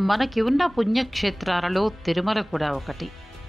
మనకి ఉన్న పుణ్యక్షేత్రాలలో తిరుమల కూడా ఒకటి.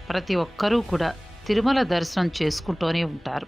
ప్రతి ఒక్కరూ కూడా తిరుమల దర్శనం చేసుకుంటూనే ఉంటారు.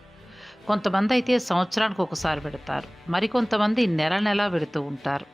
కొంతమంది అయితే సంవత్సరానికి ఒకసారి పెడతారు. మరికొంతమంది నెల నెల పెడుతూ ఉంటారు.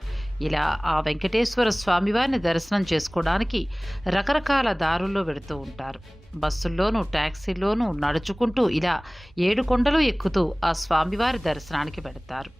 ఇలా ఆ వెంకటేశ్వర స్వామివారిని దర్శనం చేసుకోవడానికి రకరకాల దారుల్లో పెడుతూ ఉంటారు. బస్సుల్లోనూ ట్యాక్సీల్లోనూ నడుచుకుంటూ ఇలా ఏడు కొండలు ఎక్కుతూ ఆ స్వామివారి దర్శనానికి పెడతారు.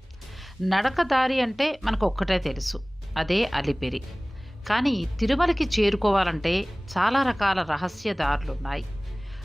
నడక దారి అంటే మనకు ఒక్కటే తెలుసు. అదే అలిపిరి. కానీ తిరుమలకి చేరుకోవాలంటే చాలా రకాల రహస్యదారులు ఉన్నాయి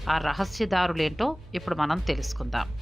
ఆ రహస్యదారులేంటో ఇప్పుడు మనం తెలుసుకుందాం.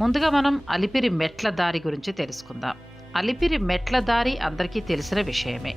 ముందుగా మనం అలిపిరి మెట్ల దారి గురించి తెలుసుకుందాం. అలిపిరి మెట్ల దారి అందరికీ తెలిసిన విషయమే.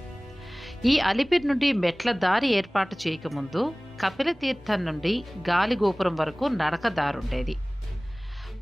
ఈ అలిపిరి నుండి మెట్ల దారి ఏర్పాటు చేయకముందు కపిలతీర్థం నుండి నుండి గాలిగోపురం వరకు నడక దారుండేది.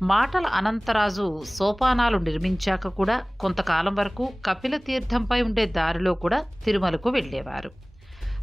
మాటల అనంతరాజు సోపానాలు నిర్మించాక కూడా కొంతకాలం వరకు కపిల తీర్థంపై ఉండే దారిలో కూడా తిరుమలకు వెళ్ళేవారు.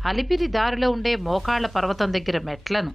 అలిపిరి దారిలో ఉండే మోకాళ్ళ పర్వతం దగ్గర మెట్లను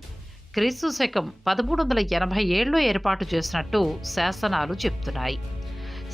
క్రీస్తు శకం పదమూడు వందల ఎనభై ఏళ్ళలో ఏర్పాటు చేసినట్టు శాసనాలు చెప్తున్నాయి.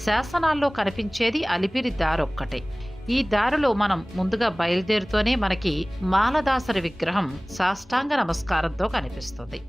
శాసనాల్లో కనిపించేది అలిపిరి దారొక్కటే. ఈ దారిలో మనం ముందుగా బయలుదేరుతూనే మనకి మాలదాసరి విగ్రహం సాష్టాంగ నమస్కారంతో కనిపిస్తుంది.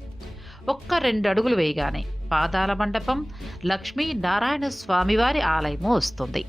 ఒక్క రెండు అడుగులు వేయగానే పాదాల మండపం లక్ష్మీ నారాయణ స్వామివారి ఆలయము వస్తుంది.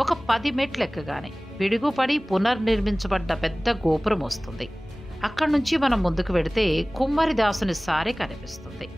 ఒక పది మెట్లు ఎక్కగానే పిడుగుపడి పునర్నిర్మించబడ్డ పెద్ద గోపురం వస్తుంది. అక్కడి నుంచి మనం ముందుకు వెడితే కుమ్మరిదాసుని సారే కనిపిస్తుంది.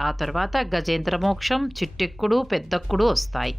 ఆ తర్వాత గజేంద్ర మోక్షం చిట్టెక్కుడు పెద్దక్కుడు వస్తాయి.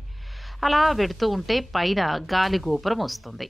అలా వెడుతూ ఉంటే పైన గాలి గోపురం వస్తుంది.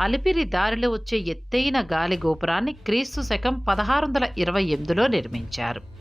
అలిపిరి దారిలో వచ్చే ఎత్తైన గాలి గోపురాన్ని క్రీస్తు శకం పదహారు వందల ఇరవై ఎనిమిదిలో నిర్మించారు.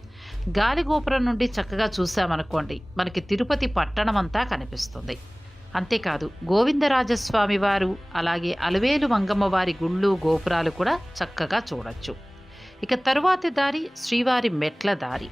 గాలి గోపురం నుండి చక్కగా చూశామనుకోండి మనకి తిరుపతి పట్టణమంతా కనిపిస్తుంది. అంతేకాదు గోవిందరాజస్వామి వారు అలాగే అలవేలు మంగమ్మ వారి గుళ్ళు గోపురాలు కూడా చక్కగా చూడొచ్చు. ఇక తరువాతి దారి శ్రీవారి మెట్ల దారి.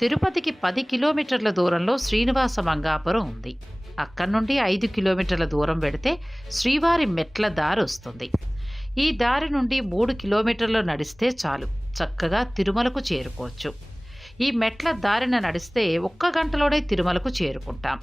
తిరుపతికి పది కిలోమీటర్ల దూరంలో శ్రీనివాస మంగాపురం ఉంది. అక్కడి నుండి ఐదు కిలోమీటర్ల దూరం పెడితే శ్రీవారి మెట్ల దారి వస్తుంది. ఈ దారి నుండి మూడు కిలోమీటర్లు నడిస్తే చాలు. చక్కగా తిరుమలకు చేరుకోవచ్చు. ఈ మెట్ల దారిన నడిస్తే ఒక్క గంటలోనే తిరుమలకు చేరుకుంటాం.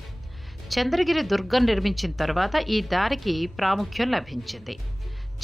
చంద్రగిరి దుర్గం నిర్మించిన తర్వాత ఈ దారికి ప్రాముఖ్యం లభించింది.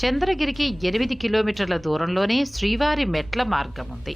చంద్రగిరికి ఎనిమిది కిలోమీటర్ల దూరంలోనే శ్రీవారి మెట్ల మార్గం ఉంది.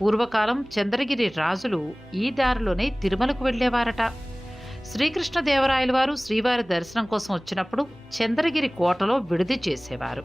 పూర్వకాలం చంద్రగిరి రాజులు ఈ దారిలోనే తిరుమలకు వెళ్ళేవారట. శ్రీకృష్ణదేవరాయల వారు శ్రీవారి దర్శనం కోసం వచ్చినప్పుడు చంద్రగిరి కోటలో విడిది చేసేవారు.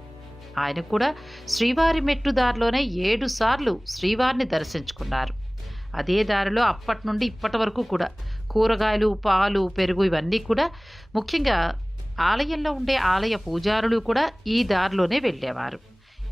ఆయన కూడా శ్రీవారి మెట్టు దారిలోనే ఏడు సార్లు శ్రీవారిని దర్శించుకున్నారు. అదే దారిలో అప్పటి నుండి ఇప్పటి వరకు కూడా కూరగాయలు పాలు పెరుగు ఇవన్నీ కూడా ముఖ్యంగా ఆలయంలో ఉండే ఆలయ పూజారులు కూడా ఈ దారిలోనే వెళ్ళేవారు.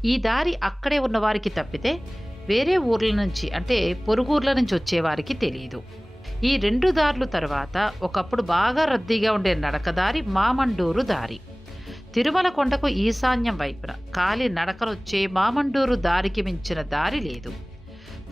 ఈ దారి అక్కడే ఉన్న వారికి తప్పితే వేరే ఊర్ల నుంచి అంటే పొరుగుర్ల నుంచి వచ్చేవారికి తెలియదు ఈ రెండు దారులు తర్వాత ఒకప్పుడు బాగా రద్దీగా ఉండే నడకదారి మామండూరు దారి. తిరుమల కొండకు ఈశాన్యం వైపున కాలి నడకనొచ్చే మామండూరు దారికి మించిన దారి లేదు.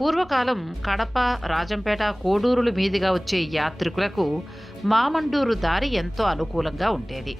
పూర్వకాలం కడప రాజంపేట కోడూరుల మీదుగా వచ్చే యాత్రికులకు మామండూరు దారి ఎంతో అనుకూలంగా ఉండేది.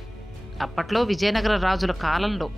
అప్పట్లో విజయనగర రాజుల కాలంలో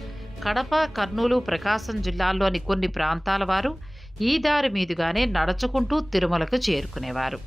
కడప కర్నూలు ప్రకాశం జిల్లాల్లోని కొన్ని ప్రాంతాల వారు ఈ దారి మీదుగానే నడుచుకుంటూ తిరుమలకు చేరుకునేవారు.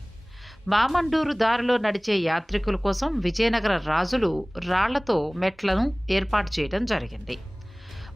మామండూరు దారిలో నడిచే యాత్రికుల కోసం విజయనగర రాజులు రాళ్ళతో మెట్లను ఏర్పాటు చేయడం జరిగింది.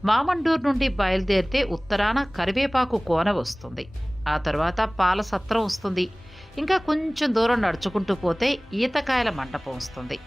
మామండూరు నుండి బయలుదేరితే ఉత్తరాన కరివేపాకు కోన వస్తుంది. ఆ తర్వాత పాల సత్రం వస్తుంది. ఇంకా కొంచెం దూరం నడుచుకుంటూ పోతే ఈతకాయల మండపం వస్తుంది.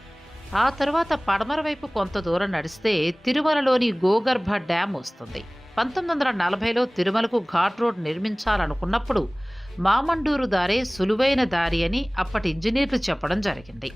ఆ తర్వాత పడమర వైపు కొంత దూరం నడిస్తే తిరుమలలోని గోగర్భ డ్యామ్ వస్తుంది. పంతొమ్మిది వందల నలభైలో తిరుమలకు ఘాట్ రోడ్ నిర్మించాలనుకున్నప్పుడు మామండూరు దారే సులువైన దారి అని అప్పటి ఇంజనీర్లు చెప్పడం జరిగింది.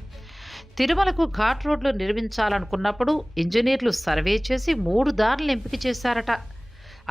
తిరుమలకు ఘాట్ రోడ్లు నిర్మించాలనుకున్నప్పుడు ఇంజనీర్లు సర్వే చేసి మూడు దారులు ఎంపిక చేశారట.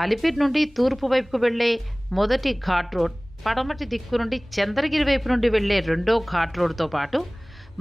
అలిపిరి నుండి తూర్పు వైపుకు వెళ్ళే మొదటి ఘాట్ రోడ్ పడమటి దిక్కు నుండి చంద్రగిరి వైపు నుండి వెళ్ళే రెండో ఘాట్ రోడ్తో పాటు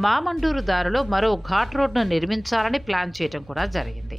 మామండూరు దారిలో మరో ఘాట్ రోడ్ను నిర్మించాలని ప్లాన్ చేయడం కూడా జరిగింది.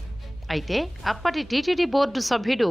అయితే అప్పటి టీటీడీ బోర్డు సభ్యుడు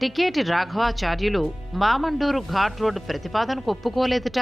టికేటి రాఘవాచార్యులు మామండూరు ఘాట్ రోడ్డు ప్రతిపాదనకు ఒప్పుకోలేదుట.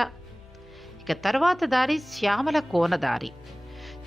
ఇక తర్వాత దారి శ్యామల కోన దారి.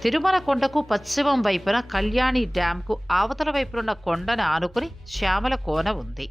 తిరుమల కొండకు పశ్చిమం వైపున కళ్యాణి డ్యాంకు అవతల వైపునున్న కొండను ఆనుకుని శ్యామల కోన ఉంది.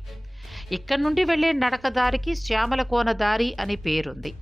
ఇక్కడి నుండి వెళ్ళే నడక దారికి శ్యామల కోన దారి అనే పేరుంది.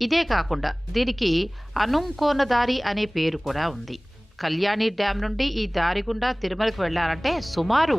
ఇదే కాకుండా దీనికి అనుం కోన దారి అనే పేరు కూడా ఉంది. కళ్యాణి డ్యాం నుండి ఈ దారి గుండా తిరుమలకు వెళ్ళాలంటే సుమారు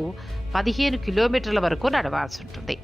పదిహేను కిలోమీటర్ల వరకు నడవాల్సి ఉంటుంది.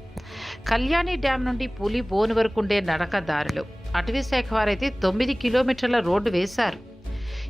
కళ్యాణి డ్యాం నుండి పులి బోను వరకు ఉండే నడక దారిలో అటవీ శాఖ వారైతే తొమ్మిది కిలోమీటర్ల రోడ్డు వేశారు.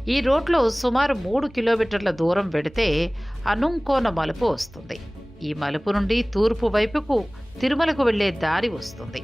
ఈ రోడ్లో సుమారు మూడు కిలోమీటర్ల దూరం వెడితే అనుంకోన మలుపు వస్తుంది. ఈ మలుపు నుండి తూర్పు వైపుకు తిరుమలకు వెళ్ళే దారి వస్తుంది.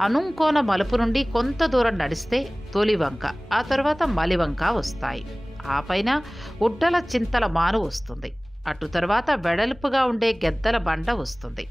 అనుంకోన మలుపు నుండి కొంత దూరం నడిస్తే తొలివంక ఆ తర్వాత మలివంక వస్తాయి. ఆ పైన ఉడ్డల చింతల మాను వస్తుంది. అటు తర్వాత వెడల్పుగా ఉండే గెద్దల బండ వస్తుంది.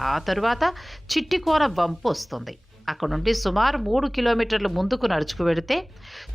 ఆ తరువాత చిట్టికోన వంపు వస్తుంది. అక్కడ నుండి సుమారు మూడు కిలోమీటర్లు ముందుకు నడుచుకు వెడితే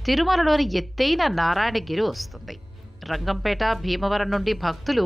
తిరుమలలోని ఎత్తైన నారాయణగిరి వస్తుంది. రంగంపేట భీమవరం నుండి భక్తులు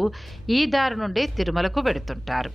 ఈ దారి నుండి తిరుమలకు వెడుతుంటారు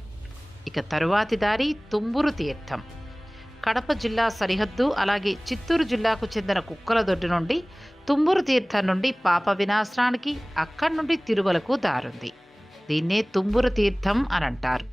ఇక తరువాతి దారి తుమ్మురు తీర్థం. కడప జిల్లా సరిహద్దు అలాగే చిత్తూరు జిల్లాకు చెందిన కుక్కల దొడ్డి నుండి తుమ్మురు తీర్థం నుండి పాప వినాశనానికి అక్కడి నుండి తిరుమలకు దారుంది. దీన్నే తుంబురు తీర్థం అని అంటారు.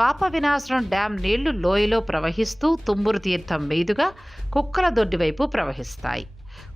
పాప వినాశనం డ్యాం నీళ్ళు లోయలో ప్రవహిస్తూ తుమ్మురు తీర్థం మీదుగా కుక్కల దొడ్డి వైపు ప్రవహిస్తాయి.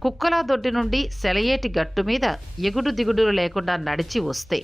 కుక్కల దొడ్డి నుండి సెలయేటి గట్టు మీద ఎగుడు దిగుడు లేకుండా నడిచి వస్తే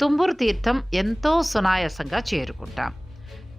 తుంబురు తీర్థం ఎంతో సునాయాసంగా చేరుకుంటాం.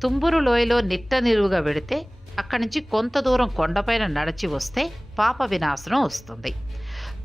తుంబురు లోయలో నిట్ట నిలువుగా వెడితే అక్కడి నుంచి కొంత దూరం కొండపైన నడిచి వస్తే పాప వినాశనం వస్తుంది.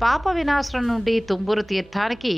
పాప వినాశనం నుండి తుంబురు తీర్థానికి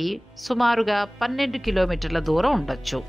సుమారుగా పన్నెండు కిలోమీటర్ల దూరం ఉండొచ్చు.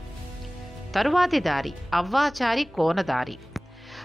తరువాతి దారి అవ్వాచారి కోనదారి.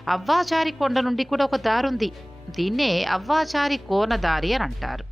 అవ్వాచారి కొండ నుండి కూడా ఒక దారి ఉంది దీన్నే అవ్వాచారి కోన దారి అని అంటారు.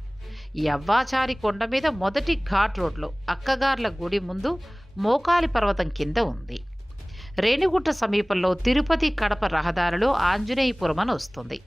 ఈ అవ్వాచారి కొండ మీద మొదటి ఘాట్ రోడ్లో అక్కగార్ల గుడి ముందు మోకాలి పర్వతం కింద ఉంది. రేణిగుట్ట సమీపంలో తిరుపతి కడప రహదారిలో ఆంజనేయపురం అని వస్తుంది.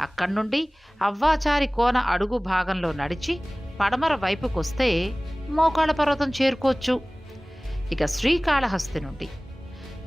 అక్కడి నుండి అవ్వాచారి కోన అడుగు భాగంలో నడిచి పడమర వైపుకొస్తే మోకాళ్ళ పర్వతం చేరుకోవచ్చు. ఇక శ్రీకాళహస్తి నుండి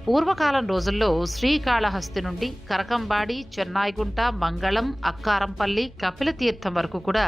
పూర్వకాలం రోజుల్లో శ్రీకాళహస్తి నుండి కరకంబాడి చెన్నాయిగుంట మంగళం అక్కారంపల్లి కపిలతీర్థం వరకు కూడా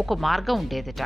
ఒక మార్గం ఉండేదిట.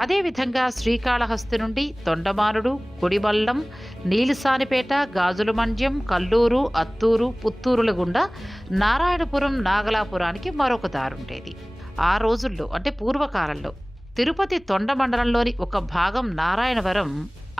అదేవిధంగా శ్రీకాళహస్తి నుండి తొండమానుడు గుడిబల్లం నీలిసానిపేట గాజుల మండ్యం కల్లూరు అత్తూరు పుత్తూరుల గుండా నారాయణపురం నాగలాపురానికి మరొక దారుండేది ఆ రోజుల్లో అంటే పూర్వకాలంలో తిరుపతి తొండ మండలంలోని ఒక భాగం నారాయణవరం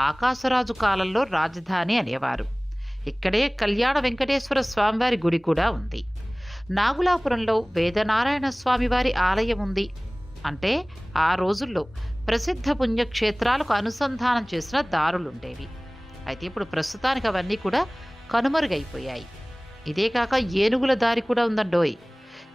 ఆకాశరాజు కాలంలో రాజధాని అనేవారు. ఇక్కడే కళ్యాణ వెంకటేశ్వర స్వామివారి గుడి కూడా ఉంది. నాగులాపురంలో వేదనారాయణ స్వామివారి ఆలయం ఉంది. అంటే ఆ రోజుల్లో ప్రసిద్ధ పుణ్యక్షేత్రాలకు అనుసంధానం చేసిన దారులుండేవి. అయితే ఇప్పుడు ప్రస్తుతానికి అవన్నీ కూడా కనుమరుగైపోయాయి. ఇదే కాక ఏనుగుల దారి కూడా ఉందండోయ్.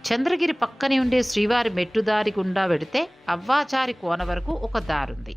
చంద్రగిరి పక్కనే ఉండే శ్రీవారి మెట్టుదారి గుండా వెడితే అవ్వాచారి కోన వరకు ఒక దారుంది.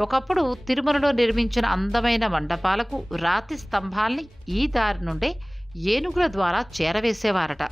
ఒకప్పుడు తిరుమలలో నిర్మించిన అందమైన మండపాలకు రాతి స్తంభాల్ని ఈ దారి నుండే ఏనుగుల ద్వారా చేరవేసేవారట.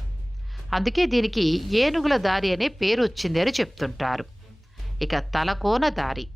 అందుకే దీనికి ఏనుగుల దారి అనే పేరు వచ్చింది అని చెప్తుంటారు. ఇక తలకోన దారి.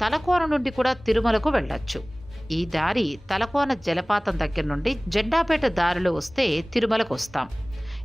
తలకోన నుండి కూడా తిరుమలకు వెళ్ళొచ్చు. ఈ దారి తలకోన జలపాతం దగ్గర నుండి జెండాపేట దారిలో వస్తే తిరుమలకు వస్తాం.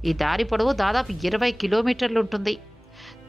ఈ దారి పొడవు దాదాపు ఇరవై కిలోమీటర్లు ఉంటుంది.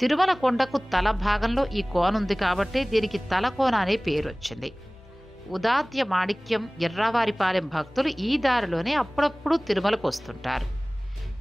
తిరుమల కొండకు తల భాగంలో ఈ కోన ఉంది కాబట్టి దీనికి తలకోన అనే పేరు వచ్చింది ఉదాత్య మాణిక్యం ఎర్రావారిపాలెం భక్తులు ఈ దారిలోనే అప్పుడప్పుడు తిరుమలకు వస్తుంటారు.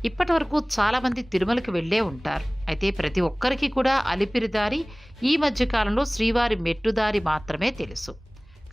ఇప్పటి వరకు చాలామంది తిరుమలకి వెళ్ళే ఉంటారు. అయితే ప్రతి ఒక్కరికి కూడా అలిపిరి దారి ఈ మధ్యకాలంలో శ్రీవారి మెట్టుదారి మాత్రమే తెలుసు.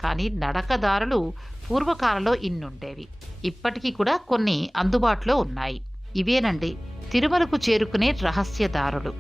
కానీ నడకదారులు పూర్వకాలంలో ఇన్నుండేవి. ఇప్పటికీ కూడా కొన్ని అందుబాటులో ఉన్నాయి. ఇవేనండి తిరుమలకు చేరుకునే రహస్య దారులు.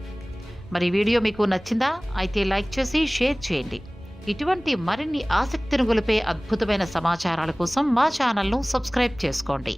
మరి వీడియో మీకు నచ్చిందా? అయితే లైక్ చేసి షేర్ చేయండి. ఇటువంటి మరిన్ని ఆసక్తిని గొలిపే అద్భుతమైన సమాచారాల కోసం మా ఛానల్ను సబ్స్క్రైబ్ చేసుకోండి.